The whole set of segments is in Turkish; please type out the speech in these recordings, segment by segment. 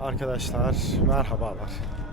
Arkadaşlar merhabalar.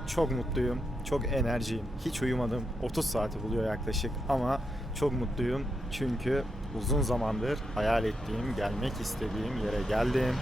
Çok mutluyum, çok enerjiyim. Hiç uyumadım. 30 saati buluyor yaklaşık ama çok mutluyum. Çünkü uzun zamandır hayal ettiğim, gelmek istediğim yere geldim.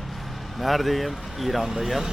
Neredeyim? İran'dayım.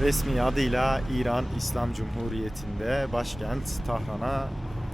Resmi adıyla İran İslam Cumhuriyeti'nde başkent Tahran'a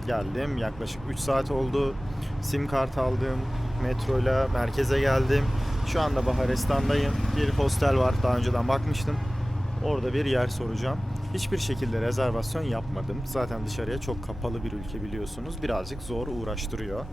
geldim. Yaklaşık 3 saat oldu. Sim kart aldım. Metroyla merkeze geldim. Şu anda Baharistan'dayım. Bir hostel var. Daha önceden bakmıştım. Orada bir yer soracağım. Hiçbir şekilde rezervasyon yapmadım. Zaten dışarıya çok kapalı bir ülke biliyorsunuz. Birazcık zor uğraştırıyor.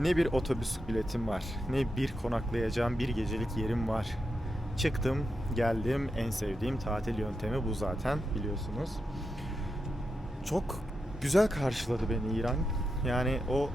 Ne bir otobüs biletim var, ne bir konaklayacağım bir gecelik yerim var. Çıktım, geldim. En sevdiğim tatil yöntemi bu zaten biliyorsunuz. Çok güzel karşıladı beni İran. Yani o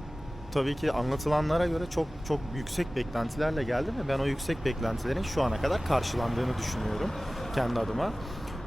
tabii ki anlatılanlara göre çok çok yüksek beklentilerle geldim ve ben o yüksek beklentilerin şu ana kadar karşılandığını düşünüyorum kendi adıma.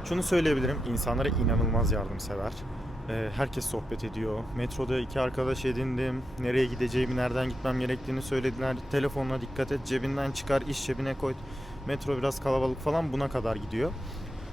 Şunu söyleyebilirim, insanlara inanılmaz yardımsever. Ee, herkes sohbet ediyor. Metroda iki arkadaş edindim. Nereye gideceğimi, nereden gitmem gerektiğini söylediler. Telefonuna dikkat et, cebinden çıkar, iş cebine koy. Metro biraz kalabalık falan buna kadar gidiyor.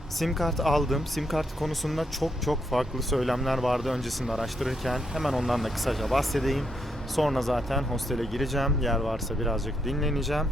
Sim kart aldım. Sim kart konusunda çok çok farklı söylemler vardı öncesinde araştırırken. Hemen ondan da kısaca bahsedeyim. Sonra zaten hostele gireceğim. Yer varsa birazcık dinleneceğim.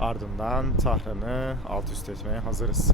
Ardından Tahran'ı alt üst etmeye hazırız.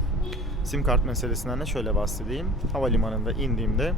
Sim kart meselesinden de şöyle bahsedeyim. Havalimanında indiğimde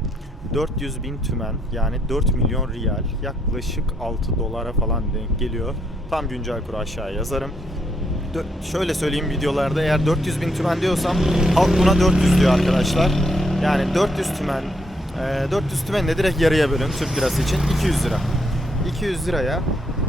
400 bin tümen yani 4 milyon riyal yaklaşık 6 dolara falan denk geliyor. Tam güncel kuru aşağıya yazarım. Dö- şöyle söyleyeyim videolarda eğer 400 bin tümen diyorsam halk buna 400 diyor arkadaşlar. Yani 400 tümen e, 400 tümen de direkt yarıya bölün Türk lirası için 200 lira. 200 liraya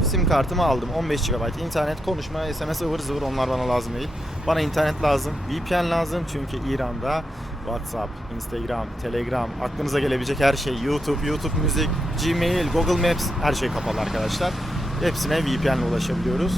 sim kartımı aldım. 15 GB internet, konuşma, SMS ıvır zıvır onlar bana lazım değil. Bana internet lazım, VPN lazım çünkü İran'da WhatsApp, Instagram, Telegram, aklınıza gelebilecek her şey, YouTube, YouTube müzik, Gmail, Google Maps her şey kapalı arkadaşlar. Hepsine VPN ile ulaşabiliyoruz.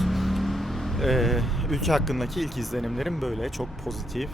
Ee, ülke hakkındaki ilk izlenimlerim böyle. Çok pozitif,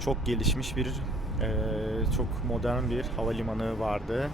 çok gelişmiş bir, ee, çok modern bir havalimanı vardı.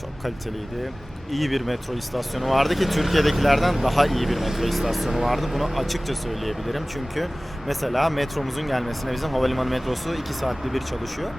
Çok kaliteliydi. İyi bir metro istasyonu vardı ki Türkiye'dekilerden daha iyi bir metro istasyonu vardı. Bunu açıkça söyleyebilirim. Çünkü mesela metromuzun gelmesine bizim havalimanı metrosu 2 saatte bir çalışıyor.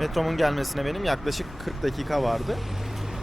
Metromun gelmesine benim yaklaşık 40 dakika vardı.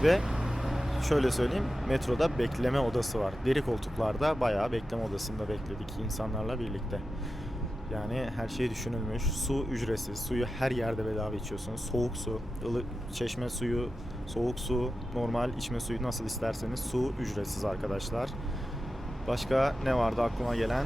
Ve şöyle söyleyeyim metroda bekleme odası var. Deri koltuklarda bayağı bekleme odasında bekledik insanlarla birlikte. Yani her şey düşünülmüş. Su ücretsiz. Suyu her yerde bedava içiyorsunuz. Soğuk su, ılık çeşme suyu, soğuk su, normal içme suyu nasıl isterseniz su ücretsiz arkadaşlar. Başka ne vardı aklıma gelen?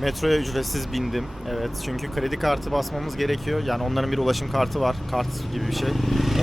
Metroya ücretsiz bindim. Evet çünkü kredi kartı basmamız gerekiyor. Yani onların bir ulaşım kartı var. Kart gibi bir şey.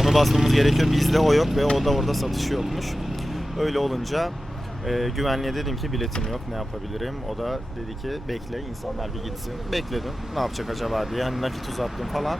Onu basmamız gerekiyor. Bizde o yok ve o da orada satışı yokmuş. Öyle olunca e, güvenliğe dedim ki biletim yok ne yapabilirim. O da dedi ki bekle insanlar bir gitsin. Bekledim ne yapacak acaba diye hani nakit uzattım falan.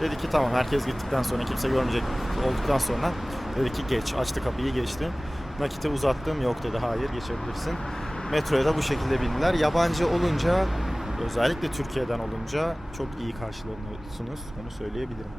Dedi ki tamam herkes gittikten sonra kimse görmeyecek olduktan sonra dedi ki geç açtı kapıyı geçti. Nakiti uzattım yok dedi hayır geçebilirsin. Metroya da bu şekilde bindiler. Yabancı olunca özellikle Türkiye'den olunca çok iyi karşılanıyorsunuz onu söyleyebilirim.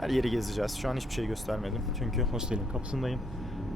Her yeri gezeceğiz. Şu an hiçbir şey göstermedim. Çünkü hostelin kapısındayım.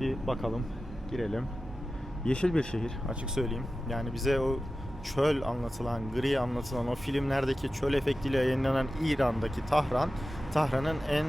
Bir bakalım, girelim. Yeşil bir şehir açık söyleyeyim. Yani bize o çöl anlatılan, gri anlatılan o filmlerdeki çöl efektiyle yayınlanan İran'daki Tahran, Tahran'ın en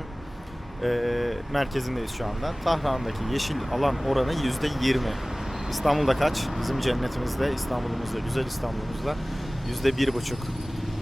e, merkezindeyiz şu anda. Tahran'daki yeşil alan oranı yüzde yirmi. İstanbul'da kaç? Bizim cennetimizde, İstanbul'umuzda, güzel İstanbul'umuzda yüzde bir buçuk.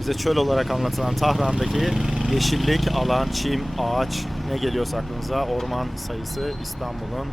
Bize çöl olarak anlatılan Tahran'daki yeşillik, alan, çim, ağaç ne geliyorsa aklınıza orman sayısı İstanbul'un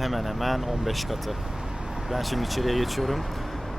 hemen hemen 15 katı. Ben şimdi içeriye geçiyorum.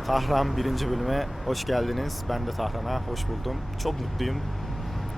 Tahran birinci bölüme hoş geldiniz. Ben de Tahran'a hoş buldum. Çok mutluyum.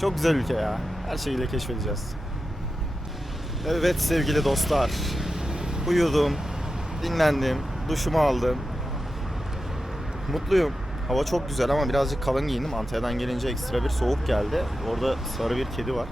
Çok güzel ülke ya. Her şeyiyle keşfedeceğiz. Evet sevgili dostlar. Uyudum, dinlendim, duşumu aldım. Mutluyum. Hava çok güzel ama birazcık kalın giyindim. Antalya'dan gelince ekstra bir soğuk geldi. Orada sarı bir kedi var.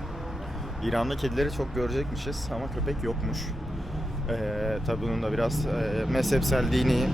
İran'da kedileri çok görecekmişiz ama köpek yokmuş. Ee, tabii bunun da biraz e, mezhepsel dini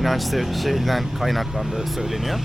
inanç şeyinden kaynaklandığı söyleniyor.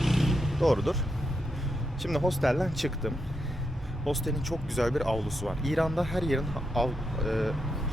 Doğrudur. Şimdi hostelden çıktım. Hostelin çok güzel bir avlusu var. İran'da her yerin av, e,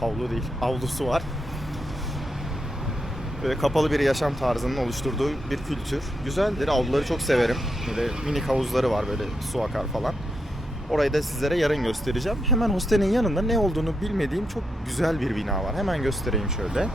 havlu değil, avlusu var. Böyle kapalı bir yaşam tarzının oluşturduğu bir kültür. Güzeldir. Avluları çok severim. Böyle minik havuzları var böyle su akar falan. Orayı da sizlere yarın göstereceğim. Hemen hostelin yanında ne olduğunu bilmediğim çok güzel bir bina var. Hemen göstereyim şöyle.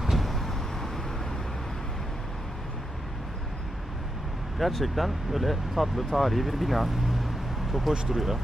Gerçekten böyle tatlı, tarihi bir bina. Çok hoş duruyor.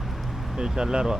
Heykeller var.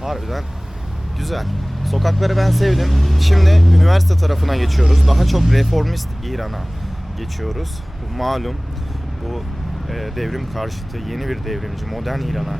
Harbiden güzel. Sokakları ben sevdim. Şimdi üniversite tarafına geçiyoruz. Daha çok reformist İran'a geçiyoruz. Bu malum bu e, devrim karşıtı yeni bir devrimci modern İran'a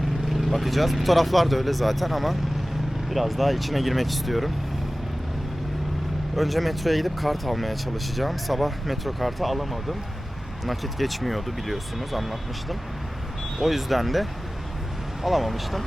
bakacağız. Bu taraflar da öyle zaten ama biraz daha içine girmek istiyorum. Önce metroya gidip kart almaya çalışacağım. Sabah metro kartı alamadım. Nakit geçmiyordu biliyorsunuz anlatmıştım. O yüzden de alamamıştım.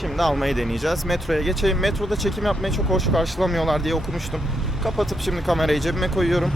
Şimdi almayı deneyeceğiz. Metroya geçeyim. Metroda çekim yapmayı çok hoş karşılamıyorlar diye okumuştum. Kapatıp şimdi kamerayı cebime koyuyorum.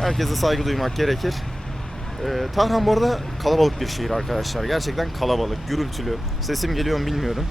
Herkese saygı duymak gerekir. Ee, Tahran bu arada kalabalık bir şehir arkadaşlar. Gerçekten kalabalık, gürültülü. Sesim geliyor mu bilmiyorum.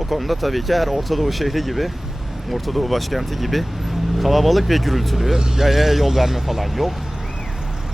O konuda tabii ki her Orta Doğu şehri gibi, Orta Doğu başkenti gibi kalabalık ve gürültülü. Yaya yol verme falan yok.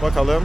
Bakalım.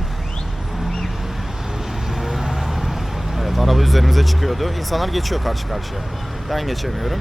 Evet araba üzerimize çıkıyordu. İnsanlar geçiyor karşı karşıya. Ben geçemiyorum.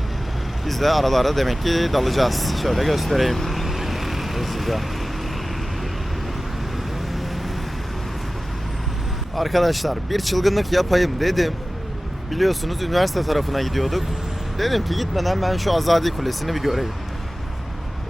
Biz de aralarda demek ki dalacağız. Şöyle göstereyim. Hızlıca. Arkadaşlar bir çılgınlık yapayım dedim. Biliyorsunuz üniversite tarafına gidiyorduk. Dedim ki gitmeden ben şu Azadi Kulesi'ni bir göreyim.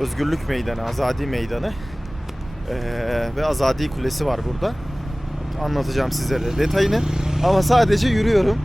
Özgürlük Meydanı, Azadi Meydanı. Ee, ve Azadi Kulesi var burada. Anlatacağım sizlere de detayını. Ama sadece yürüyorum.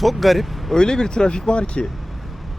Çok garip. Öyle bir trafik var ki.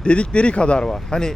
Dedikleri kadar var. Hani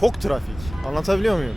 çok trafik. Anlatabiliyor muyum?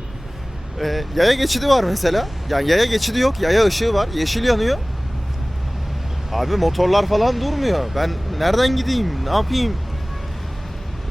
Ee, yaya geçidi var mesela. Yani yaya geçidi yok. Yaya ışığı var. Yeşil yanıyor. Abi motorlar falan durmuyor. Ben nereden gideyim? Ne yapayım?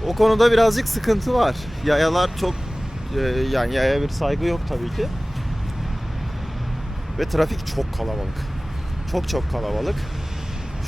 O konuda birazcık sıkıntı var. Yayalar çok e, yani yaya bir saygı yok tabii ki. Ve trafik çok kalabalık. Çok çok kalabalık.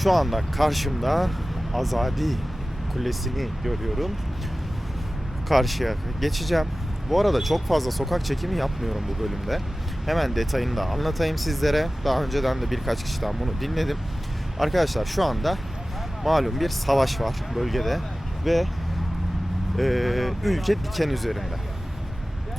Şu anda karşımda Azadi Kulesi'ni görüyorum. Karşıya geçeceğim. Bu arada çok fazla sokak çekimi yapmıyorum bu bölümde. Hemen detayını da anlatayım sizlere. Daha önceden de birkaç kişiden bunu dinledim. Arkadaşlar şu anda malum bir savaş var bölgede ve e, ülke diken üzerinde.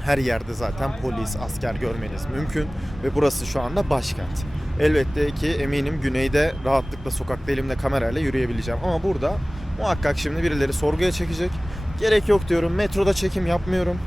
Her yerde zaten polis, asker görmeniz mümkün ve burası şu anda başkent. Elbette ki eminim güneyde rahatlıkla sokakta elimde kamerayla yürüyebileceğim ama burada muhakkak şimdi birileri sorguya çekecek. Gerek yok diyorum. Metroda çekim yapmıyorum.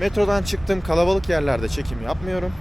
Metrodan çıktım kalabalık yerlerde çekim yapmıyorum.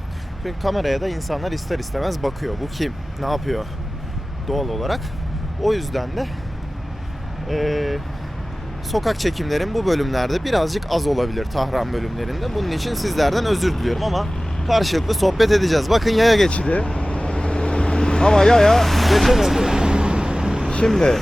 Çünkü kameraya da insanlar ister istemez bakıyor. Bu kim? Ne yapıyor? Doğal olarak. O yüzden de eee, sokak çekimlerim bu bölümlerde birazcık az olabilir Tahran bölümlerinde. Bunun için sizlerden özür diliyorum ama karşılıklı sohbet edeceğiz. Bakın yaya geçidi. Ama yaya geçemedi. Şimdi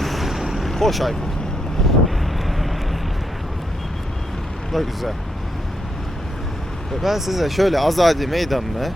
koş Aykut. Da güzel. Ben size şöyle Azadi Meydanı'nı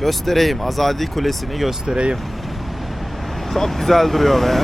göstereyim. Azadi Kulesi'ni göstereyim. Çok güzel duruyor be.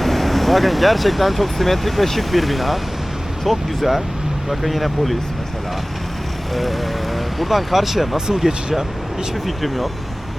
Bakın gerçekten çok simetrik ve şık bir bina. Çok güzel. Bakın yine polis mesela. Ee, buradan karşıya nasıl geçeceğim? Hiçbir fikrim yok.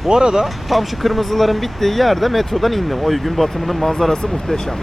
Bu arada tam şu kırmızıların bittiği yerde metrodan indim. O gün batımının manzarası muhteşem.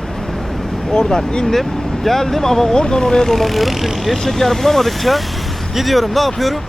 Oradan indim. Geldim ama oradan oraya dolanıyorum. Çünkü geçecek yer bulamadıkça gidiyorum. Ne yapıyorum?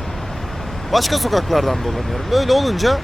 Başka sokaklardan dolanıyorum. Böyle olunca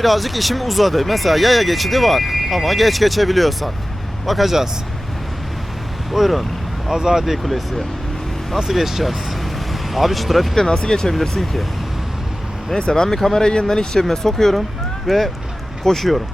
birazcık işim uzadı. Mesela yaya geçidi var ama geç geçebiliyorsan. Bakacağız. Buyurun. Azadi Kulesi. Nasıl geçeceğiz? Abi şu trafikte nasıl geçebilirsin ki? Neyse ben bir kamerayı yeniden iç cebime sokuyorum ve koşuyorum.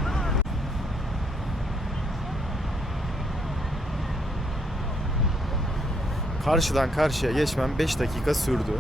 Karşıdan karşıya geçmem 5 dakika sürdü.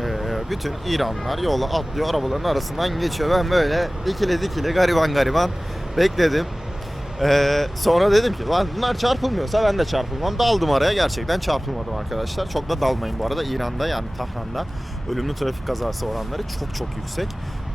Ee, bütün İranlılar yola atlıyor arabaların arasından geçiyor. Ben böyle dikile dikile gariban gariban bekledim. Ee, sonra dedim ki lan bunlar çarpılmıyorsa ben de çarpılmam. Daldım araya gerçekten çarpılmadım arkadaşlar. Çok da dalmayın bu arada İran'da yani Tahran'da ölümlü trafik kazası oranları çok çok yüksek.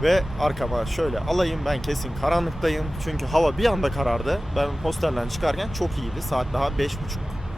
Ve arkama şöyle alayım ben kesin karanlıktayım. Çünkü hava bir anda karardı. Ben hostelden çıkarken çok iyiydi. Saat daha 5.30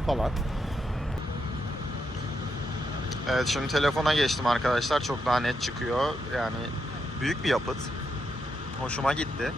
falan. Evet şimdi telefona geçtim arkadaşlar. Çok daha net çıkıyor. Yani büyük bir yapıt. Hoşuma gitti.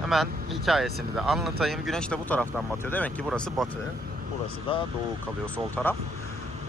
Hemen hikayesini de anlatayım. Güneş de bu taraftan batıyor. Demek ki burası batı. Burası da doğu kalıyor sol taraf.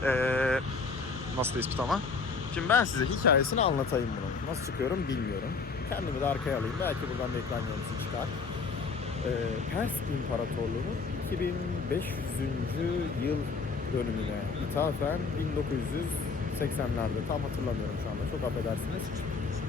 Ee, nasıl tespit ama? Şimdi ben size hikayesini anlatayım bunu. Nasıl çıkıyorum bilmiyorum. Kendimi de arkaya alayım. Belki buradan da ekran görüntüsü çıkar. Ee, Pers İmparatorluğu'nun 2500. yıl dönümüne ithafen 1980'lerde tam hatırlamıyorum şu anda çok affedersiniz.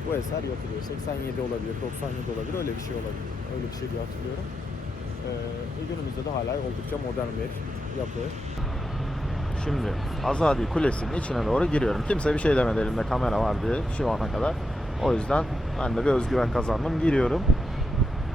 Bu eser yapılıyor. 87 olabilir, 97 olabilir, öyle bir şey olabilir. Öyle bir şey diye hatırlıyorum. Ee, ve günümüzde de hala oldukça modern bir yapı. Şimdi Azadi Kulesi'nin içine doğru giriyorum. Kimse bir şey demedi elimde kamera var diye şu ana kadar. O yüzden ben de bir özgüven kazandım. Giriyorum.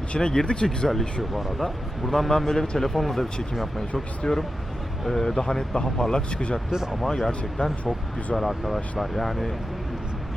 İçine girdikçe güzelleşiyor bu arada. Buradan ben böyle bir telefonla da bir çekim yapmayı çok istiyorum. Ee, daha net, daha parlak çıkacaktır ama gerçekten çok güzel arkadaşlar. Yani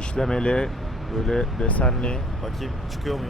işlemeli, böyle desenli. Bakayım çıkıyor mu?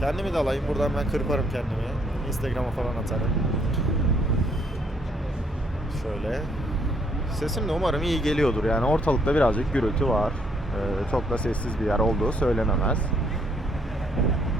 Kendimi de alayım. Buradan ben kırparım kendimi. Instagram'a falan atarım. Şöyle. Sesim de umarım iyi geliyordur. Yani ortalıkta birazcık gürültü var. Ee, çok da sessiz bir yer olduğu söylenemez.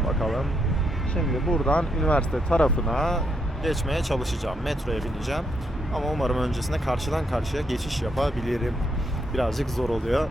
Bakalım. Şimdi buradan üniversite tarafına geçmeye çalışacağım. Metroya bineceğim. Ama umarım öncesinde karşıdan karşıya geçiş yapabilirim. Birazcık zor oluyor.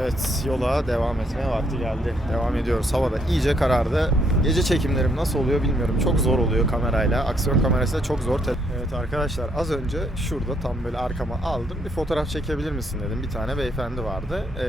Evet yola devam etmeye vakti geldi. Devam ediyoruz. Hava da iyice karardı. Gece çekimlerim nasıl oluyor bilmiyorum. Çok zor oluyor kamerayla. Aksiyon kamerası da çok zor. Evet arkadaşlar az önce şurada tam böyle arkama aldım. Bir fotoğraf çekebilir misin dedim. Bir tane beyefendi vardı. Ee,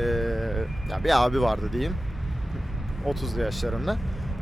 ya bir abi vardı diyeyim. 30'lu yaşlarında.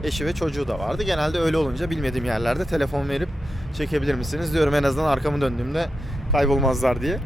Eşi ve çocuğu da vardı. Genelde öyle olunca bilmediğim yerlerde telefon verip çekebilir misiniz diyorum. En azından arkamı döndüğümde kaybolmazlar diye.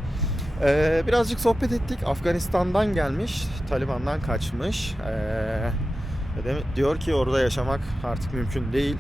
Ee, birazcık sohbet ettik. Afganistan'dan gelmiş, Taliban'dan kaçmış. Ee, diyor ki orada yaşamak artık mümkün değil.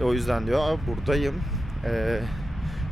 E, o yüzden diyor "Abi buradayım. Ee,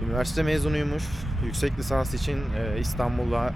üniversite mezunuymuş. Yüksek lisans için e, İstanbul'a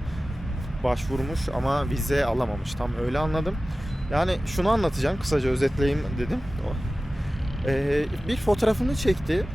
başvurmuş ama vize alamamış. Tam öyle anladım. Yani şunu anlatacağım. Kısaca özetleyeyim dedim. Ee, bir fotoğrafını çekti.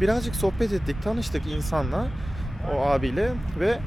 Birazcık sohbet ettik, tanıştık insanla o abiyle ve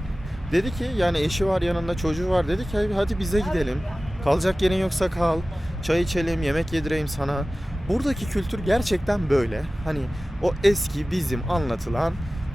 Dedi ki yani eşi var yanında çocuğu var. Dedi ki hadi bize gidelim. Kalacak yerin yoksa kal. Çay içelim, yemek yedireyim sana. Buradaki kültür gerçekten böyle. Hani o eski bizim anlatılan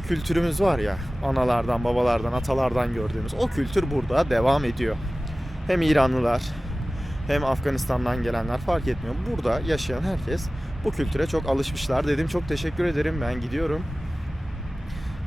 kültürümüz var ya. Analardan, babalardan, atalardan gördüğümüz o kültür burada devam ediyor. Hem İranlılar hem Afganistan'dan gelenler fark etmiyor. Burada yaşayan herkes bu kültüre çok alışmışlar. Dedim çok teşekkür ederim ben gidiyorum.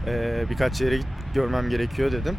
Ee, birkaç yere git- görmem gerekiyor dedim.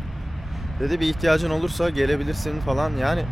Dedi bir ihtiyacın olursa gelebilirsin falan. Yani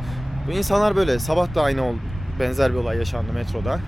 bu insanlar böyle. Sabah da aynı ol, benzer bir olay yaşandı metroda.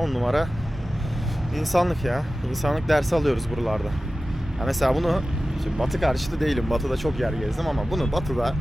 10 numara insanlık ya. İnsanlık dersi alıyoruz buralarda. Ya mesela bunu şimdi Batı karşıtı değilim. Batı'da çok yer gezdim ama bunu Batı'da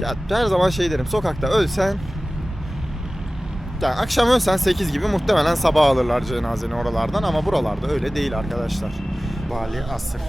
ya her zaman şey derim. Sokakta ölsen yani akşam ölsen 8 gibi muhtemelen sabah alırlar cenazeni oralardan ama buralarda öyle değil arkadaşlar. Bali Asır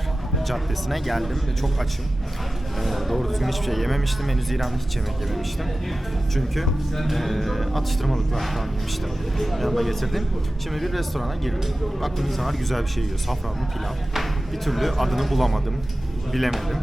Caddesi'ne geldim ve çok açım. Ee, doğru düzgün hiçbir şey yememiştim. Henüz İran'da hiç yemek yememiştim. Çünkü e, atıştırmalıklar falan yemiştim. Yanıma getirdim. Şimdi bir restorana girdim. Baktım insanlar güzel bir şey yiyor. Safranlı pilav. Bir türlü adını bulamadım. Bilemedim.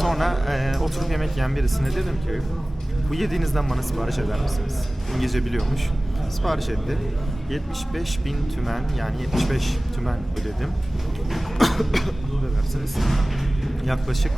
Sonra e, oturup yemek yiyen birisine dedim ki bu yediğinizden bana sipariş eder misiniz? İngilizce biliyormuş. Sipariş etti. 75 bin tümen yani 75 tümen ödedim. Ödersiniz. Yaklaşık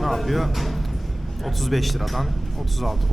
ne yapıyor? 35 liradan 36 37,5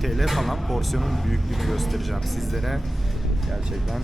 TL falan porsiyonun büyüklüğünü göstereceğim sizlere. Gerçekten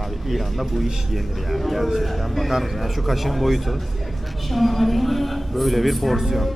abi İran'da bu iş yenir yani. Gerçekten bakar mısın? Yani şu kaşığın boyutu böyle bir porsiyon.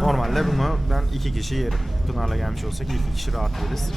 Normalde bunu ben iki kişi yerim. Pınar'la gelmiş olsak iki kişi rahat yeriz.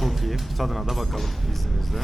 Çok iyi. Tadına da bakalım izninizle.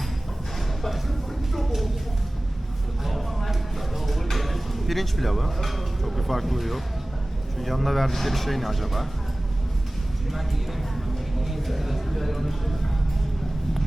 Pirinç pilavı. Çok bir farklılığı yok. Şu yanına verdikleri şey ne acaba?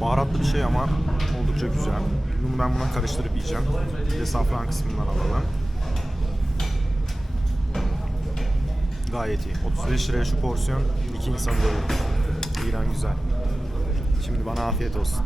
Baharatlı bir şey ama oldukça güzel. Bunu ben buna karıştırıp yiyeceğim. Bir de safran kısmından alalım. Gayet iyi. 35 liraya şu porsiyon iki insan doyuyor. İran güzel. Şimdi bana afiyet olsun.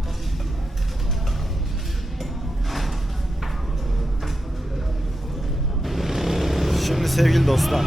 Şimdi sevgili dostlar,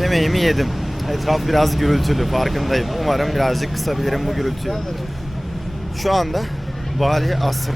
yemeğimi yedim. Etraf biraz gürültülü farkındayım. Umarım birazcık kısabilirim bu gürültüyü. Şu anda Vali Asır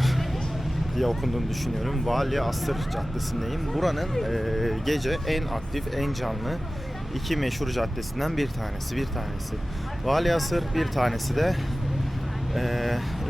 diye okunduğunu düşünüyorum. Vali Asır Caddesi'ndeyim. Buranın e, gece en aktif, en canlı iki meşhur caddesinden bir tanesi. Bir tanesi Vali Asır, bir tanesi de e,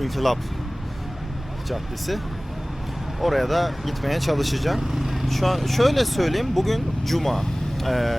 İnkılap Caddesi. Oraya da gitmeye çalışacağım. Şu an şöyle söyleyeyim, bugün Cuma. Ee,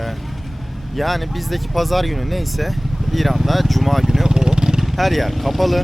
yani bizdeki pazar günü neyse İran'da Cuma günü o. Her yer kapalı.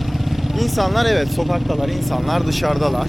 İnsanlar evet sokaktalar, insanlar dışarıdalar.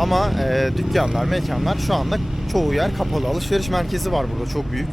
Ama e, dükkanlar, mekanlar şu anda çoğu yer kapalı. Alışveriş merkezi var burada çok büyük.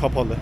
Kapalı.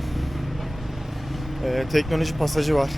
E, teknoloji pasajı var.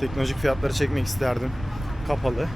Teknolojik fiyatları çekmek isterdim. Kapalı.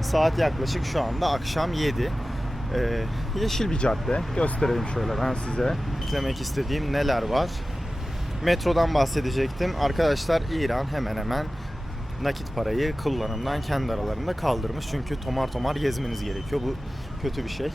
Saat yaklaşık şu anda akşam 7. Ee, yeşil bir cadde. Göstereyim şöyle ben size. Demek istediğim neler var. Metrodan bahsedecektim. Arkadaşlar İran hemen hemen nakit parayı kullanımdan kendi aralarında kaldırmış. Çünkü tomar tomar gezmeniz gerekiyor. Bu kötü bir şey.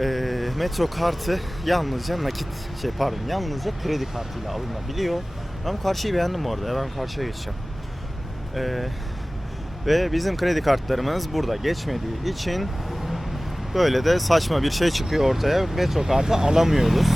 Ee, metro kartı yalnızca nakit şey pardon yalnızca kredi kartıyla alınabiliyor. Ben karşıyı beğendim bu arada. Hemen karşıya geçeceğim. Ee, ve bizim kredi kartlarımız burada geçmediği için böyle de saçma bir şey çıkıyor ortaya. Metro kartı alamıyoruz.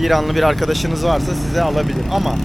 İranlı bir arkadaşınız varsa size alabilir ama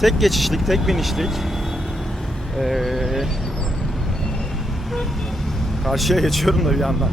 tek geçişlik, tek binişlik ee, karşıya geçiyorum da bir yandan.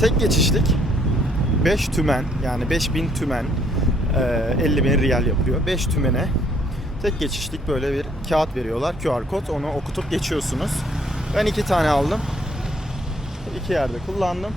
Tek geçişlik 5 tümen yani 5000 tümen e, 50 bin riyal yapıyor. 5 tümene tek geçişlik böyle bir kağıt veriyorlar. QR kod onu okutup geçiyorsunuz. Ben iki tane aldım. İki yerde kullandım.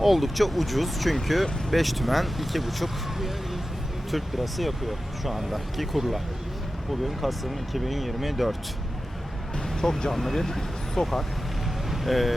Oldukça ucuz çünkü 5 tümen 2,5 Türk lirası yapıyor şu andaki kurla. Bugün Kasım 2024. Çok canlı bir sokak. Ee,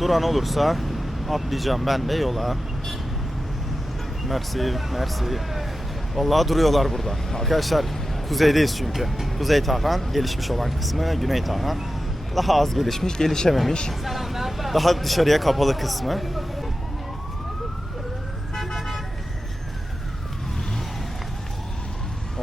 duran olursa atlayacağım ben de yola. Mersi, mersi. Vallahi duruyorlar burada. Arkadaşlar kuzeydeyiz çünkü. Kuzey Tahran gelişmiş olan kısmı, Güney Tahran daha az gelişmiş, gelişememiş. Daha dışarıya kapalı kısmı.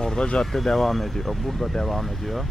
Orada cadde devam ediyor. Burada devam ediyor.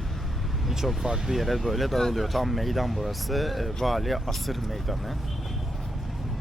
Birçok farklı yere böyle dağılıyor. Tam meydan burası. E, Vali Asır Meydanı.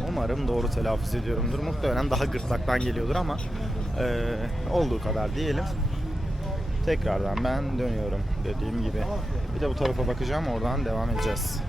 Umarım doğru telaffuz ediyorumdur. Muhtemelen daha gırtlaktan geliyordur ama e, olduğu kadar diyelim. Tekrardan ben dönüyorum dediğim gibi. Bir de bu tarafa bakacağım oradan devam edeceğiz.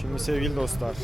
Şimdi sevgili dostlar,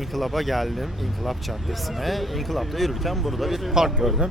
İnkılap'a geldim. İnkılap Caddesi'ne. İnkılap'ta yürürken burada bir park gördüm.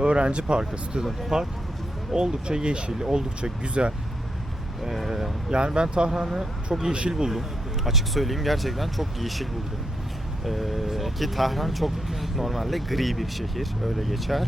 Öğrenci Parkı, Student Park. Oldukça yeşil, oldukça güzel. Ee, yani ben Tahran'ı çok yeşil buldum. Açık söyleyeyim gerçekten çok yeşil buldum. Ee, ki Tahran çok normalde gri bir şehir, öyle geçer.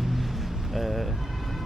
Ee,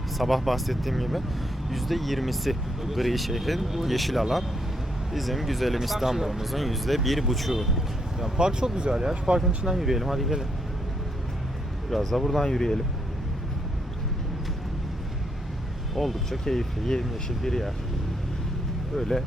sabah bahsettiğim gibi %20'si bu gri şehrin yeşil alan. Bizim güzelim İstanbul'umuzun yüzde bir buçuğu. Ya park çok güzel ya. Şu parkın içinden yürüyelim. Hadi gelin. Biraz da buradan yürüyelim. Oldukça keyifli, yemyeşil bir yer. Böyle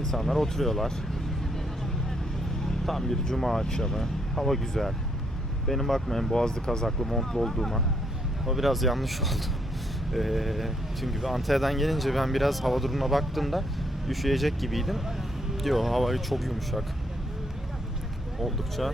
insanlar oturuyorlar. Tam bir cuma akşamı. Hava güzel. Benim bakmayın boğazlı kazaklı montlu olduğuma. O biraz yanlış oldu. Ee, çünkü Antalya'dan gelince ben biraz hava durumuna baktığımda üşüyecek gibiydim. Diyor havayı çok yumuşak. Oldukça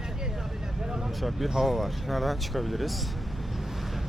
yumuşak bir hava var. Nereden çıkabiliriz?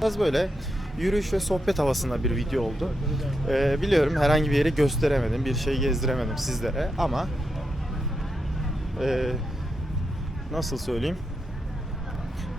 Biraz böyle yürüyüş ve sohbet havasında bir video oldu. Ee, biliyorum herhangi bir yeri gösteremedim, bir şey gezdiremedim sizlere ama ee, nasıl söyleyeyim?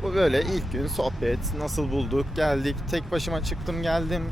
Bu böyle ilk gün sohbet, nasıl bulduk, geldik, tek başıma çıktım geldim,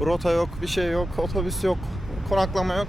rota yok, bir şey yok, otobüs yok, konaklama yok.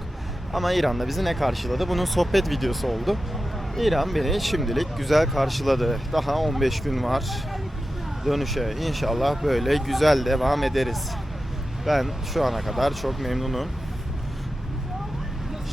Ama İran'da bizi ne karşıladı? Bunun sohbet videosu oldu. İran beni şimdilik güzel karşıladı. Daha 15 gün var dönüşe. İnşallah böyle güzel devam ederiz. Ben şu ana kadar çok memnunum.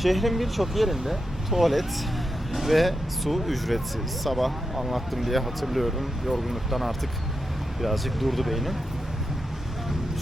Şehrin birçok yerinde tuvalet ve su ücretsiz. Sabah anlattım diye hatırlıyorum. Yorgunluktan artık birazcık durdu beynim.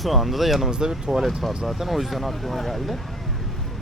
Şu anda da yanımızda bir tuvalet var zaten. O yüzden aklıma geldi.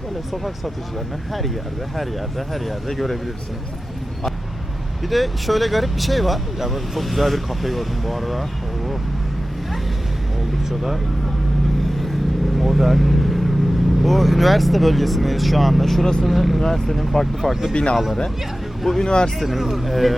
Böyle sokak satıcılarını her yerde, her yerde, her yerde görebilirsiniz. Bir de şöyle garip bir şey var. Ya böyle çok güzel bir kafe gördüm bu arada. Oo. Oldukça da modern. Bu üniversite bölgesindeyiz şu anda. Şurası üniversitenin farklı farklı binaları. Bu üniversitenin e,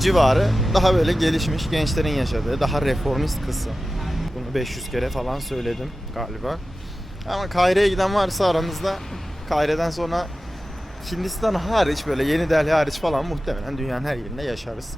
civarı daha böyle gelişmiş gençlerin yaşadığı, daha reformist kısım. Bunu 500 kere falan söyledim galiba. Ama Kahire'ye giden varsa aranızda Kahire'den sonra Hindistan hariç böyle Yeni Delhi hariç falan muhtemelen dünyanın her yerinde yaşarız.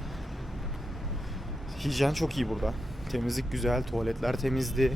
Hijyen çok iyi burada. Temizlik güzel, tuvaletler temizdi.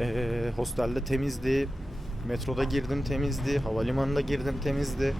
Ee, hostelde temizdi. Metroda girdim temizdi. Havalimanında girdim temizdi.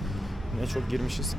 Ne çok girmişiz.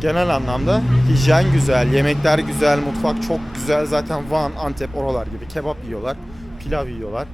Genel anlamda hijyen güzel, yemekler güzel, mutfak çok güzel. Zaten Van, Antep oralar gibi kebap yiyorlar, pilav yiyorlar.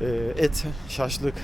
Ee, et, şaşlık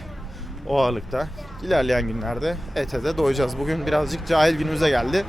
o ağırlıkta. İlerleyen günlerde ete de doyacağız. Bugün birazcık cahil günümüze geldi.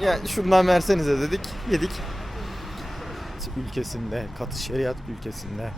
Ee, ya şundan versenize dedik, yedik. Ülkesinde, katı şeriat ülkesinde,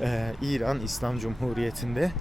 ee, İran İslam Cumhuriyeti'nde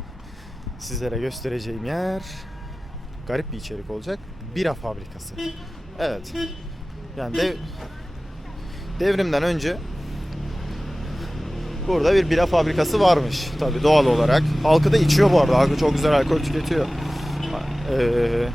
sizlere göstereceğim yer garip bir içerik olacak. Bira fabrikası. Evet. Yani dev, devrimden önce burada bir bira fabrikası varmış. Tabi doğal olarak. Halkı da içiyor bu arada. Halkı çok güzel alkol tüketiyor. Ee,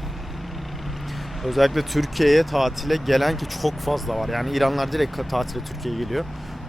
özellikle Türkiye'ye tatile gelen ki çok fazla var. Yani İranlar direkt tatile Türkiye'ye geliyor.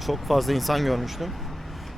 Çok fazla insan görmüştüm.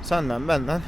Senden benden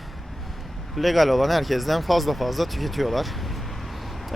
legal olan herkesten fazla fazla tüketiyorlar.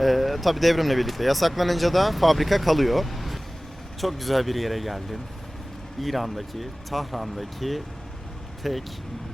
Ee, tabii devrimle birlikte yasaklanınca da fabrika kalıyor. Çok güzel bir yere geldim. İran'daki, Tahran'daki tek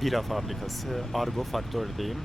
bira fabrikası Argo Factory'deyim.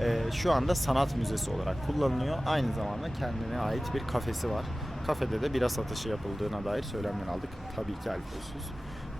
Ee, şu anda sanat müzesi olarak kullanılıyor. Aynı zamanda kendine ait bir kafesi var. Kafede de bira satışı yapıldığına dair söylemler aldık. Tabii ki alkolsüz.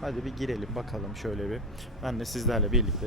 Hadi bir girelim bakalım şöyle bir. Ben de sizlerle birlikte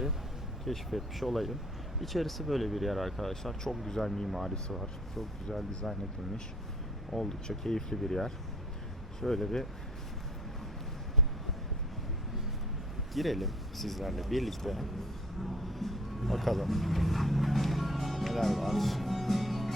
keşfetmiş olayım. İçerisi böyle bir yer arkadaşlar. Çok güzel mimarisi var. Çok güzel dizayn edilmiş. Oldukça keyifli bir yer. Şöyle bir girelim sizlerle birlikte. Bakalım. Neler var?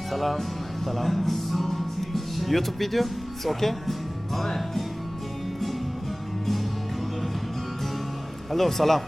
Selam. Selam. YouTube video? It's okay? Hello, salam.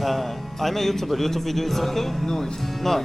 Uh, I'm a YouTuber. YouTube video is okay? No, it's No.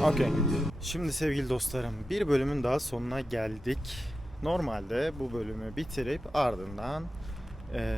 no. Okay. Şimdi sevgili dostlarım bir bölümün daha sonuna geldik. Normalde bu bölümü bitirip ardından eee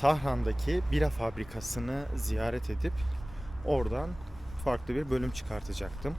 Tahran'daki bira fabrikasını ziyaret edip oradan farklı bir bölüm çıkartacaktım.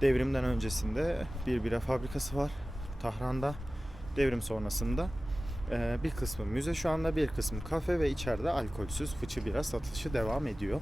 Devrimden öncesinde bir bira fabrikası var Tahran'da. Devrim sonrasında eee, bir kısmı müze şu anda bir kısmı kafe ve içeride alkolsüz fıçı bira satışı devam ediyor.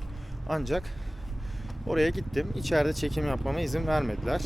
Ancak Oraya gittim. İçeride çekim yapmama izin vermediler.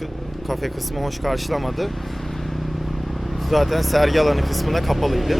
K- Kafe kısmı hoş karşılamadı. Zaten sergi alanı kısmına kapalıydı.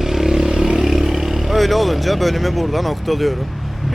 Öyle olunca bölümü burada noktalıyorum.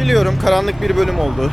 Biliyorum karanlık bir bölüm oldu.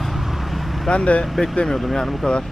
Ben de beklemiyordum yani bu kadar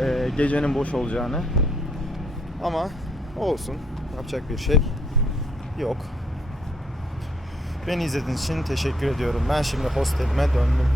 e, gecenin boş olacağını. Ama olsun. Yapacak bir şey yok. Beni izlediğiniz için teşekkür ediyorum. Ben şimdi hostelime döndüm.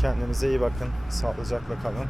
Kendinize iyi bakın. Sağlıcakla kalın.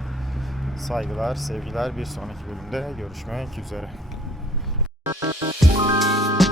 Saygılar, sevgiler. Bir sonraki bölümde görüşmek üzere. Música